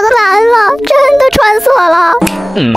完了，真的穿错了。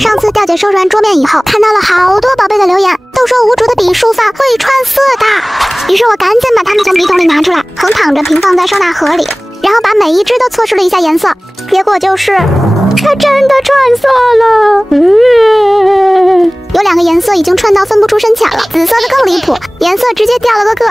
上次调姐收拾完桌面以后，看到了好多宝贝的留言，都说无竹的笔书法会穿色的。于是我赶紧把它们从笔筒里拿出来，横躺着平放在收纳盒里，然后把每一只都测试了一下颜色，结果就是它真的穿色了。嗯，有两个颜色已经串到分不出深浅了，紫色的更离谱，颜色直接掉了个个。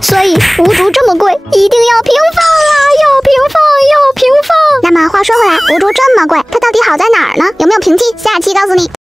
所以无竹这么贵，一定要平放啊！要平放，要平放。那么话说吴珠，这么贵，它到底好在哪儿呢？有没有平替？下期告诉你。